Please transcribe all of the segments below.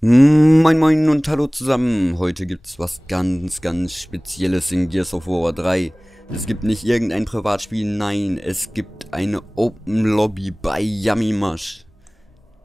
moin moin und hallo zusammen. Heute gibt's was ganz, ganz Spezielles in Gears of War 3. Es gibt nicht irgendein Privatspiel, nein, es gibt eine Open Lobby bei Yamimash.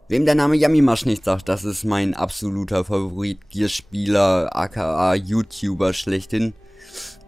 Wem der Name Yamimash nicht sagt, das ist mein absoluter Favorit Gears-Spieler, aka YouTuber schlechthin.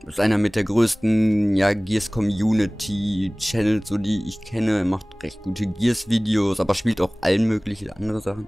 Das ist einer mit der größten, ja, Gears Community Channels, so die ich kenne. Er macht recht gute Gears Videos, aber spielt auch allen möglichen andere Sachen.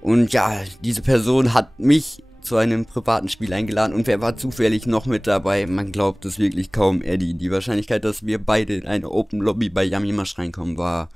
Und ja, diese Person hat mich zu einem privaten Spiel eingeladen und wer war zufällig noch mit dabei? Man glaubt es wirklich kaum, Eddie. Die Wahrscheinlichkeit, dass wir beide in eine Open Lobby bei Yamimash reinkommen, war,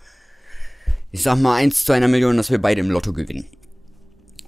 ich sag mal, 1 zu einer Million, dass wir beide im Lotto gewinnen.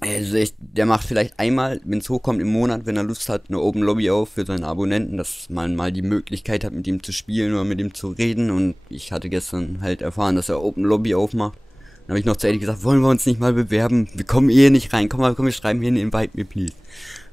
Also ich, der macht vielleicht einmal, wenn es hochkommt im Monat, wenn er Lust hat, eine Open Lobby auf für seine Abonnenten, dass man mal die Möglichkeit hat, mit ihm zu spielen oder mit ihm zu reden. Und ich hatte gestern halt erfahren, dass er Open Lobby aufmacht. Dann habe ich noch zu Eddie gesagt, wollen wir uns nicht mal bewerben? Wir kommen eh nicht rein. Komm mal, komm, wir schreiben hier in Invite me, please.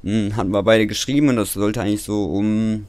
Hm, hatten wir beide geschrieben und das sollte eigentlich so um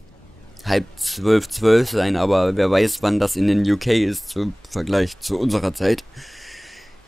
halb zwölf, zwölf sein, aber wer weiß, wann das in den UK ist, zum Vergleich zu unserer Zeit.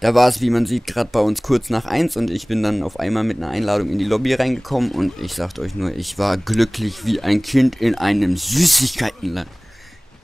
Da war es, wie man sieht, gerade bei uns kurz nach eins und ich bin dann auf einmal mit einer Einladung in die Lobby reingekommen und ich sagt euch nur, ich war glücklich wie ein Kind in einem Süßigkeitenland.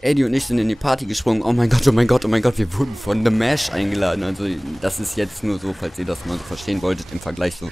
Eddie und ich sind in die Party gesprungen. Oh mein Gott, oh mein Gott, oh mein Gott, wir wurden von The Mash eingeladen. Also das ist jetzt nur so, falls ihr das mal so verstehen wolltet, im Vergleich so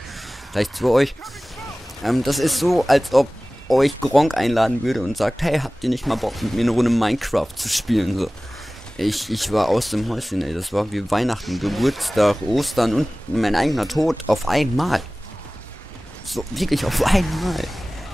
gleich zu euch. Ähm, das ist so, als ob euch Gronk einladen würde und sagt, hey, habt ihr nicht mal Bock mit mir eine Runde Minecraft zu spielen? So. Ich, ich war aus dem Häuschen, ey. Das war wie Weihnachten, Geburtstag, Ostern und mein eigener Tod auf einmal. So, wirklich auf einmal.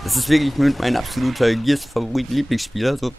Das ist wirklich mein absoluter Gears-Favorit-Lieblingsspieler. So,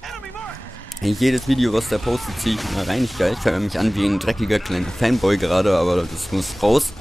jedes Video, was der postet, ziehe ich immer rein. Ich geil. Ich höre mich an wie ein dreckiger kleiner Fanboy gerade, aber das muss raus.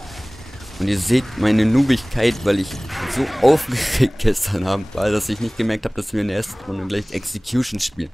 Und ihr seht meine Noobigkeit, weil ich so aufgeregt gestern Abend war, dass ich nicht gemerkt habe, dass wir in der ersten Runde gleich Execution spielen.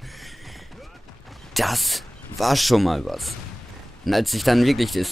Das war schon mal was. Und als ich dann wirklich das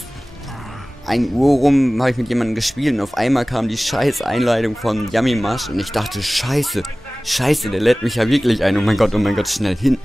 1 Uhr rum habe ich mit jemandem gespielt und auf einmal kam die scheiß Einleitung von Yummy Mash und ich dachte, scheiße, scheiße, der lädt mich ja wirklich ein. Oh mein Gott, oh mein Gott, schnell hin.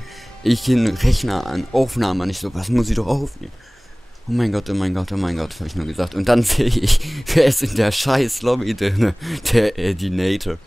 Ich hin, Rechner an, Aufnahme an. Ich so, was muss ich doch aufnehmen? Oh mein Gott, oh mein Gott, oh mein Gott, habe ich nur gesagt. Und dann sehe ich, wer ist in der scheiß Lobby drin? Der Edinator.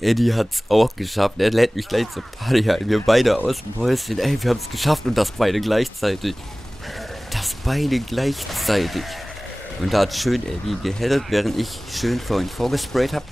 Eddie hat's auch geschafft. Er lädt mich gleich zur Party ein. Wir beide aus dem Häuschen. Ey, wir haben es geschafft und das beide gleichzeitig. Das beide gleichzeitig. Und da hat schön Eddie geheadet, während ich schön vor ihn vorgesprayt habe.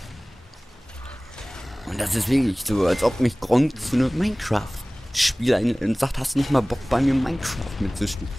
Und das ist wirklich so, als ob mich Gronk zu einem Minecraft-Spiel ein und sagt, hast nicht mal Bock bei mir Minecraft mitzuspielen?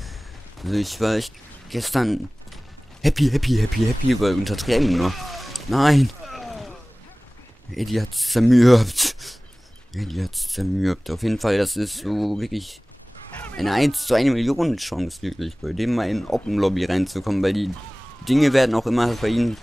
Also ich war echt gestern happy, happy, happy, happy, weil untertreiben noch. Nein, Hat's zermürbt. Hat's zermürbt. Auf jeden Fall, das ist so wirklich eine 1 zu 1 Million Chance, wirklich, bei dem mal in Open Lobby reinzukommen, weil die Dinge werden auch immer bei ihnen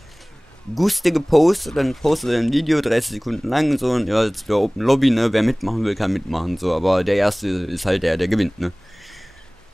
Guste gepostet, dann postet er ein Video, 30 Sekunden lang, so, und ja, jetzt für Open Lobby, ne, wer mitmachen will, kann mitmachen, so, aber der Erste ist halt der, der gewinnt, ne.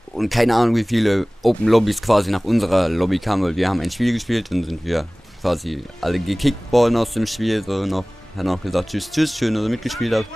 Und keine Ahnung, wie viele Open Lobbys quasi nach unserer Lobby kamen, weil wir haben ein Spiel gespielt, und sind wir quasi alle gekickt worden aus dem Spiel, so noch hat auch gesagt, tschüss, tschüss, schön, dass ihr mitgespielt habt.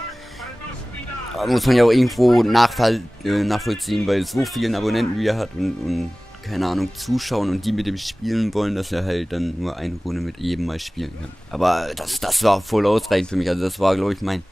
Aber muss man ja auch irgendwo äh, nachvollziehen, bei so vielen Abonnenten wie er hat und, und, keine Ahnung, zuschauen und die mit dem spielen wollen, dass er halt dann nur eine Runde mit jedem mal spielen kann. Aber das, das war voll ausreichend für mich. Also das war, glaube ich, mein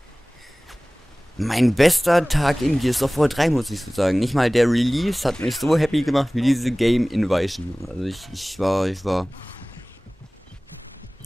mein bester Tag in Gears of War 3, muss ich so sagen. Nicht mal der Release hat mich so happy gemacht wie diese Game Invasion. Also ich, ich war, ich war,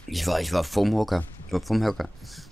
ich war, ich war vom Hocker vom Höcker.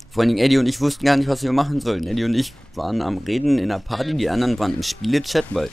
Vor allen Dingen Eddie und ich wussten gar nicht, was wir machen sollen. Eddie und ich waren am Reden in der Party, die anderen waren im Spielechat, weil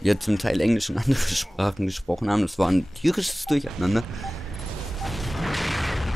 wir zum Teil Englisch und andere Sprachen gesprochen haben. Das war ein tierisches Durcheinander.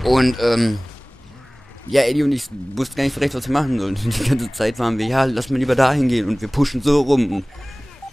Und, ähm, ja, Eddie und ich wussten gar nicht so recht, was wir machen sollen. Die ganze Zeit waren wir, ja, lass mal lieber dahin gehen und wir pushen so rum. Und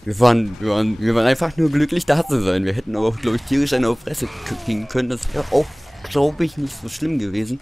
wir waren, wir waren, wir waren einfach nur glücklich, da zu sein. Wir hätten aber glaube ich, tierisch eine auf Fresse kriegen können. Das wäre auch, glaube ich, nicht so schlimm gewesen.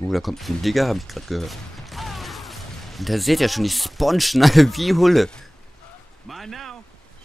Oh, da kommt ein Digger, habe ich gerade gehört. Und da seht ihr schon, die spongen alle wie Hulle.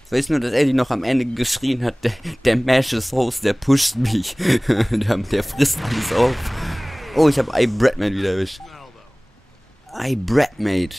Ich weiß nur, dass Eddie noch am Ende geschrien hat, der, der Mash ist raus, der pusht mich. der, der, frisst alles auf. Oh, ich habe I Bradmate wieder erwischt. I Bradmate.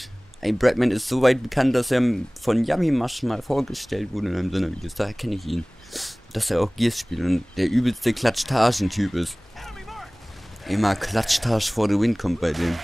Bradman ist so weit bekannt, dass er von Yummy Mush mal vorgestellt wurde in einem seiner Videos. Daher kenne ich ihn. Dass er auch Gears spielt und der übelste Klatschtaschen-Typ ist. Immer Klatschtasch vor the Wind kommt bei dem.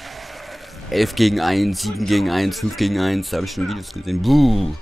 11 gegen 1, 7 gegen 1, 5 gegen 1, da habe ich schon Videos gesehen. Buh.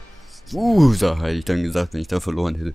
Buh, da hätte ich dann gesagt, wenn ich da verloren hätte.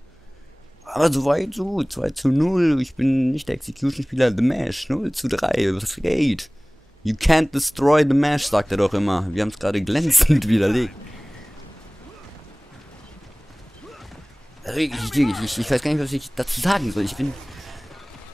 Aber so weit, so 2 zu 0. Ich bin nicht der Execution-Spieler The Mash. 0 zu 3. Was geht? You can't destroy the Mash, sagt er doch immer. Wir haben es gerade glänzend widerlegt. Also ich, ich, ich, ich weiß gar nicht, was ich dazu sagen soll. Ich bin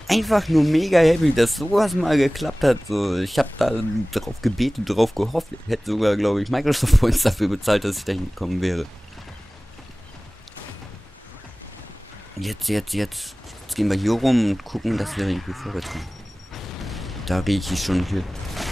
einfach nur mega happy, dass sowas mal geklappt hat. So, ich habe da drauf gebetet, drauf gehofft. Ich hätte sogar, glaube ich, Microsoft Points dafür bezahlt, dass ich da hingekommen wäre. Jetzt, jetzt, jetzt. Jetzt gehen wir hier rum und gucken, dass wir irgendwie vorwärts kommen. Da rieche ich schon hier.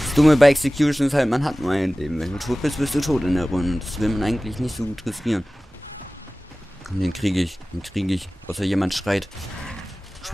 Das Dumme bei Execution ist halt, man hat nur ein Leben. Wenn du tot bist, bist du tot in der Runde. Das will man eigentlich nicht so gut riskieren. Komm, den kriege ich. Den kriege ich. Außer jemand schreit.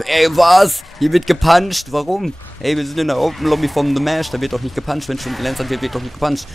Ey, was? Hier wird gepuncht. Warum? Ey, wir sind in der Open Lobby vom The Mash. Da wird doch nicht gepuncht. Wenn schon gelancert wird, wird doch nicht gepuncht.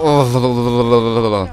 Oh.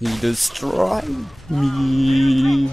He destroyed me.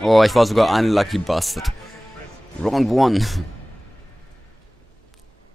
Oh, ich war sogar unlucky bastard. Round 1.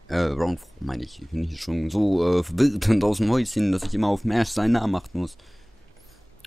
äh, Round 4 meine ich. Ich bin hier schon so äh, verwirrt und aus dem Häuschen, dass ich immer auf Mash seinen Namen achten muss.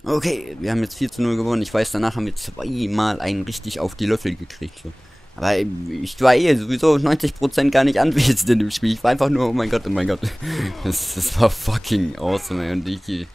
Okay, wir haben jetzt 4 zu 0 gewonnen. Ich weiß, danach haben wir zweimal einen richtig auf die Löffel gekriegt. So. Aber ich war eh sowieso 90% gar nicht anwesend in dem Spiel. Ich war einfach nur, oh mein Gott, oh mein Gott. Das, das war fucking awesome, ey. Und ich,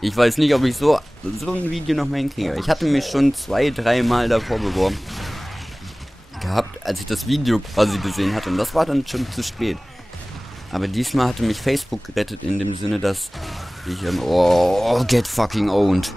ich weiß nicht, ob ich so, so ein Video noch mal hinkriege. Ich hatte mich schon zwei, dreimal davor beworben. Gehabt, als ich das Video quasi gesehen hatte. Und das war dann schon zu spät. Aber diesmal hatte mich Facebook gerettet in dem Sinne, dass ich, ähm, oh, get fucking owned.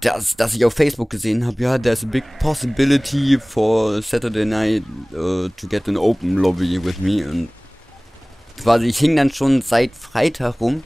Dass, dass ich auf Facebook gesehen habe, ja, there's a big possibility for Saturday night uh, to get an open lobby with me. Und quasi, ich hing dann schon seit Freitag rum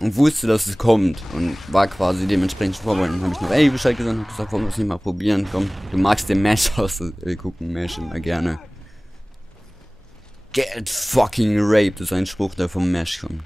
und wusste, dass es kommt und war quasi dementsprechend vorbereitet. Dann habe ich noch Ey Bescheid gesagt und gesagt, wollen wir es nicht mal probieren? Komm, du magst den Mesh aus, wir gucken Mesh immer gerne. Get fucking raped ist ein Spruch, der vom Mesh kommt.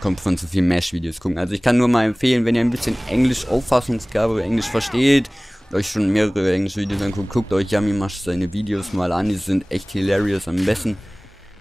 Kommt von zu vielen Mesh-Videos gucken. Also ich kann nur mal empfehlen, wenn ihr ein bisschen Englisch Auffassungsgabe, Englisch versteht, euch schon mehrere englische Videos anguckt, guckt euch Yami Mash seine Videos mal an, die sind echt hilarious am besten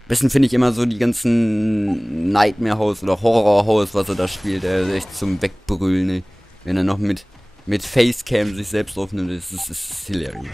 besten finde ich immer so die ganzen Nightmare House oder Horror House, was er da spielt. Er ist echt zum Wegbrüllen, ey. Wenn er noch mit, mit Facecam sich selbst aufnimmt, ist es hilarious.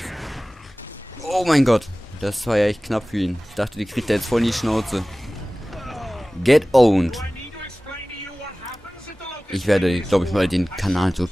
Oh mein Gott, das war ja echt knapp für ihn. Ich dachte, die kriegt er jetzt voll in die Schnauze. Get owned. Ich werde, glaube ich, mal den Kanal so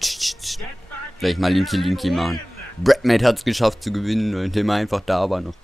vielleicht mal Linky Linky machen. Bradmate hat es geschafft zu gewinnen, indem er einfach da war noch.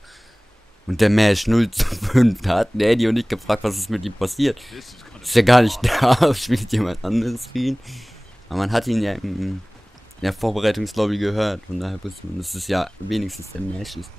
Und der Mesh 0 zu 5, da hat Eddie und ich gefragt, was ist mit ihm passiert. Ist ja gar nicht da, spielt jemand anderes für ihn. Aber man hat ihn ja im, in der Vorbereitungslobby gehört, von daher wusste man, dass es ja wenigstens der Mesh ist.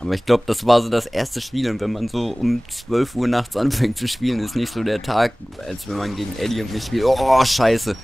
Aber ich glaube, das war so das erste Spiel und wenn man so um 12 Uhr nachts anfängt zu spielen, ist nicht so der Tag, als wenn man gegen Eddie und mich spielt. Oh, scheiße.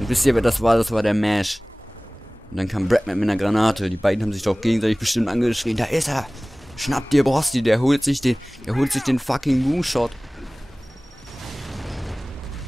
Und wisst ihr, wer das war? Das war der Mesh. Und dann kam Bradman mit einer Granate. Die beiden haben sich doch gegenseitig bestimmt angeschrien. Da ist er! Schnapp dir Brosti, der holt sich den, der holt sich den fucking Moonshot.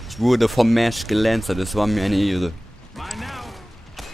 Ich wurde vom Mesh gelancert, das war mir eine Ehre.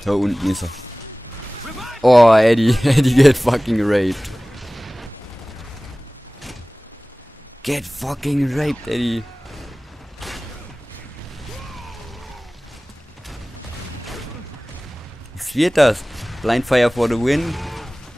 Da unten ist er. Oh, Eddie, Eddie get fucking raped. Get fucking raped, Eddie. Was wird das? Blind Fire for the win.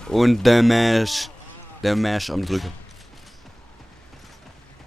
Und der Mesh der Mash am Drücken.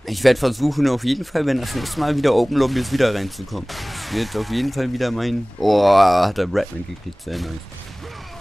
Ich werde versuchen, auf jeden Fall, wenn das nächste Mal wieder Open Lobby ist, wieder reinzukommen. Das wird auf jeden Fall wieder mein... Oh, hat der Bradman gekriegt, sehr nice.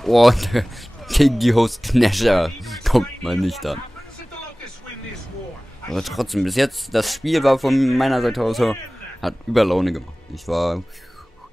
Oh, der King die Host Knasher kommt mal nicht an. Aber trotzdem, bis jetzt, das Spiel war von meiner Seite aus hat Überlaune gemacht. Ich war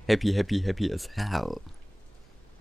happy, happy, happy as hell.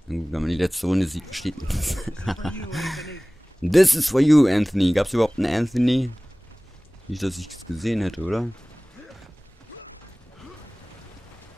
Wenn man die letzte Runde sieht, versteht man das. This is for you, Anthony. Gab's überhaupt einen Anthony? Nicht, dass ich es gesehen hätte, oder?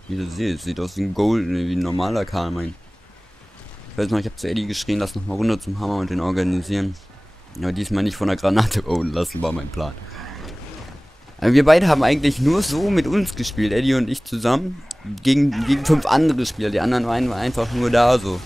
Wie sehe, es sieht aus wie ein Gold, wie ein normaler Carmine. Ich weiß noch, ich habe zu Eddie geschrien, lass noch mal runter zum Hammer und den organisieren. Ja, diesmal nicht von der Granate bauen lassen, war mein Plan. Aber wir beide haben eigentlich nur so mit uns gespielt, Eddie und ich zusammen. Gegen, gegen fünf andere Spieler. Die anderen waren einfach nur da so.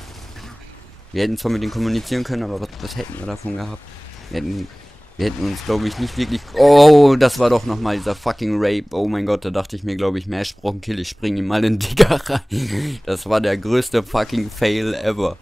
Wir hätten zwar mit denen kommunizieren können, aber was, was hätten wir davon gehabt? Wir hätten, wir hätten uns, glaube ich, nicht wirklich... Oh, das war doch nochmal dieser fucking Rape. Oh mein Gott, da dachte ich mir, glaube ich, Mash braucht einen Kill. Ich spring ihm mal in Digger rein. Das war der größte fucking Fail ever.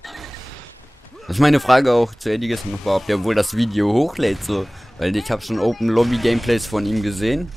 Das ist meine Frage auch zu Eddie gestern noch war, ob der wohl das Video hochlädt so. Weil ich habe schon Open Lobby Gameplays von ihm gesehen.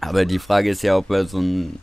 Aber die Frage ist ja, ob er so ein...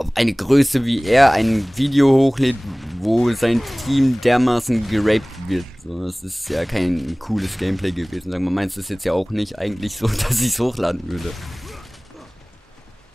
Ob eine Größe wie er ein Video hochlädt, wo sein Team dermaßen geraped wird. So, das ist ja kein cooles Gameplay gewesen. Sagen wir, meinst du es jetzt ja auch nicht eigentlich so, dass ich es hochladen würde.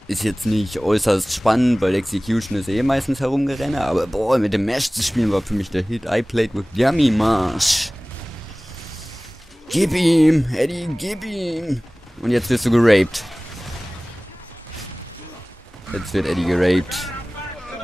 Ist jetzt nicht äußerst spannend, weil Execution ist eh meistens herumgerenne, aber boah, mit dem Mesh zu spielen war für mich der Hit. I played with Yummy Marsh. Gib ihm, Eddie, gib ihm. Und jetzt wirst du geraped. Jetzt wird Eddie geraped.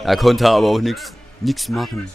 Da konnte er aber auch nichts nichts machen.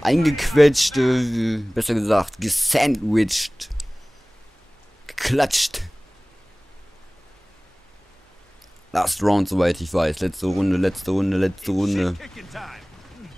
Eingequetscht, äh, besser gesagt, gesandwiched. Geklatscht. Last Round, soweit ich weiß. Letzte Runde, letzte Runde, letzte Runde.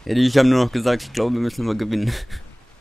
Eddie, ich habe nur noch gesagt, ich glaube, wir müssen mal gewinnen.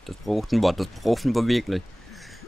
Das brauchten wir, das brauchten wir wirklich.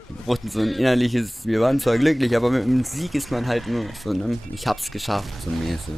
Wir brauchten so ein innerliches, wir waren zwar glücklich, aber mit dem Sieg ist man halt nur so, ne? Ich hab's geschafft, so mäßig.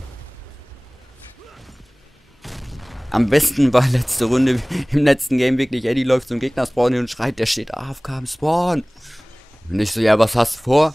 Am besten war letzte Runde im letzten Game wirklich, Eddie läuft zum Gegnerspawn und schreit, der steht AFK im Spawn. Und ich so, ja, was hast du vor?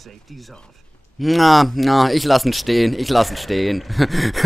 Na, na, ich lass ihn stehen, ich lass ihn stehen.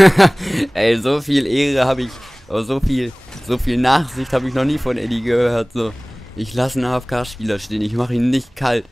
Ey, so viel Ehre habe ich, so viel, so viel Nachsicht habe ich noch nie von Eddie gehört, so. Ich lasse einen AFK-Spieler stehen, ich mache ihn nicht kalt.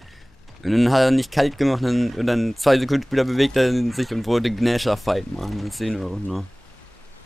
Und dann hat er nicht kalt gemacht und, und dann zwei Sekunden später bewegt er sich und wollte Gnasher-Fight machen. Das sehen wir auch noch.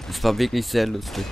Das war wirklich sehr lustig.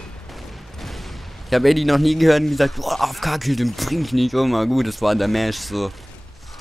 Ich habe Eddie noch nie gehört und gesagt, boah, AFK-Kill, den bring ich nicht um. Aber gut, das war der Mash so.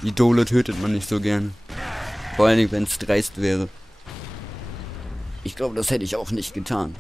Idole tötet man nicht so gern. Vor allem, wenn es dreist wäre. Ich glaube, das hätte ich auch nicht getan.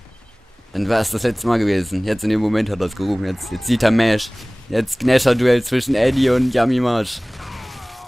Dann war es das letzte Mal gewesen. Jetzt in dem Moment hat er es gerufen. Jetzt, jetzt sieht er Mash. Jetzt Gnasher-Duell zwischen Eddie und Yami Marsh.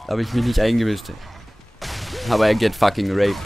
Habe ich mich nicht eingewischt. Aber er get fucking raped.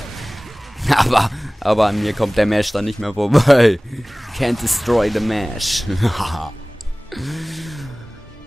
Aber, aber an mir kommt der Mash dann nicht mehr vorbei. Can't destroy the Mash.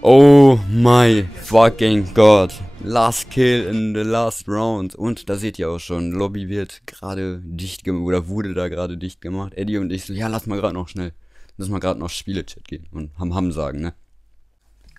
oh my fucking god. Last kill in the last round. Und da seht ihr auch schon, Lobby wird gerade dicht gemacht, oder wurde da gerade dicht gemacht. Eddie und ich so, ja, lass mal gerade noch schnell. Lass mal gerade noch Spielechat gehen und ham ham sagen, ne?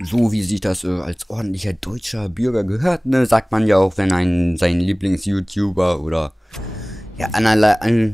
So wie sich das äh, als ordentlicher deutscher Bürger gehört, ne, sagt man ja auch, wenn ein sein Lieblings-YouTuber oder ja, an, an,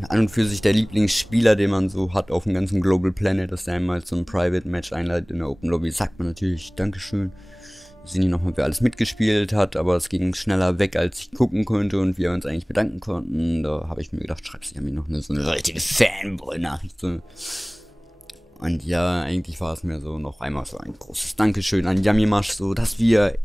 an, und für sich der Lieblingsspieler, den man so hat auf dem ganzen Global Planet, dass der einmal zum Private Match einleitet in der Open Lobby, sagt man natürlich Dankeschön. Hier nochmal, wer alles mitgespielt hat, aber es ging schneller weg, als ich gucken konnte und wir uns eigentlich bedanken konnten. Da habe ich mir gedacht, schreibst du mir noch eine, so eine richtige Fanboy-Nachricht. So. Und ja, eigentlich war es mir so noch einmal so ein großes Dankeschön an Yamimash, so dass wir,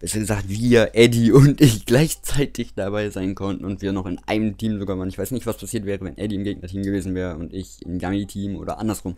besser gesagt, wir, Eddie und ich gleichzeitig dabei sein konnten und wir noch in einem Team sogar waren. Ich weiß nicht, was passiert wäre, wenn Eddie im Gegnerteam gewesen wäre und ich im Yami-Team oder andersrum.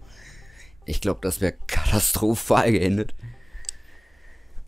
Ich glaube, das wäre katastrophal geendet.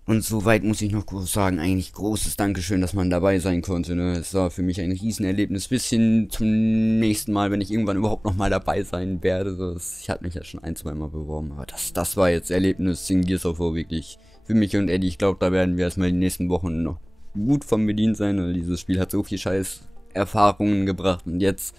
Und soweit muss ich noch kurz sagen, eigentlich großes Dankeschön, dass man dabei sein konnte. Ne? Es war für mich ein Riesenerlebnis. Bis hin zum nächsten Mal, wenn ich irgendwann überhaupt noch mal dabei sein werde. Ich hatte mich ja schon ein, zwei Mal beworben. Aber das, das war jetzt Erlebnis in Gears of War wirklich für mich und Eddie. Ich glaube, da werden wir erstmal die nächsten Wochen noch gut von bedient sein. Weil dieses Spiel hat so viel Scheiß Erfahrungen gebracht. Und jetzt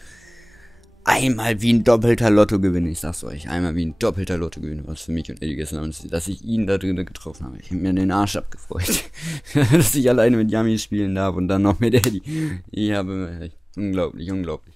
einmal wie ein doppelter Lottogewinn. Ich sag's euch, einmal wie ein doppelter Lottogewinn, was für mich und Eddie gestern ist, dass ich ihn da drinnen getroffen habe. Ich habe mir den Arsch abgefreut, dass ich alleine mit Yami spielen darf und dann noch mit Eddie. Ich habe unglaublich, unglaublich.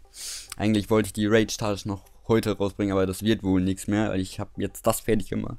Eigentlich wollte ich die Rage Tage noch heute rausbringen, aber das wird wohl nichts mehr, weil ich habe jetzt das fertig gemacht.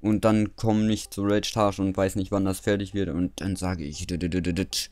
Und dann komme ich zu Rage Tage und weiß nicht, wann das fertig wird. Und dann sage ich,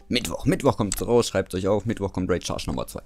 Mittwoch, Mittwoch kommt raus, schreibt euch auf, Mittwoch kommt Rage Tage Nummer 2.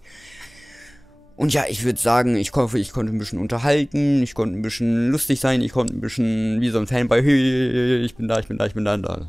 Und ja, ich würde sagen, ich hoffe, ich konnte ein bisschen unterhalten, ich konnte ein bisschen lustig sein, ich konnte ein bisschen wie so ein Fanboy, ich bin da, ich bin da, ich bin da, da.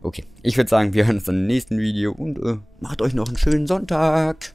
Okay, ich würde sagen, wir hören uns dann im nächsten Video und äh, macht euch noch einen schönen Sonntag.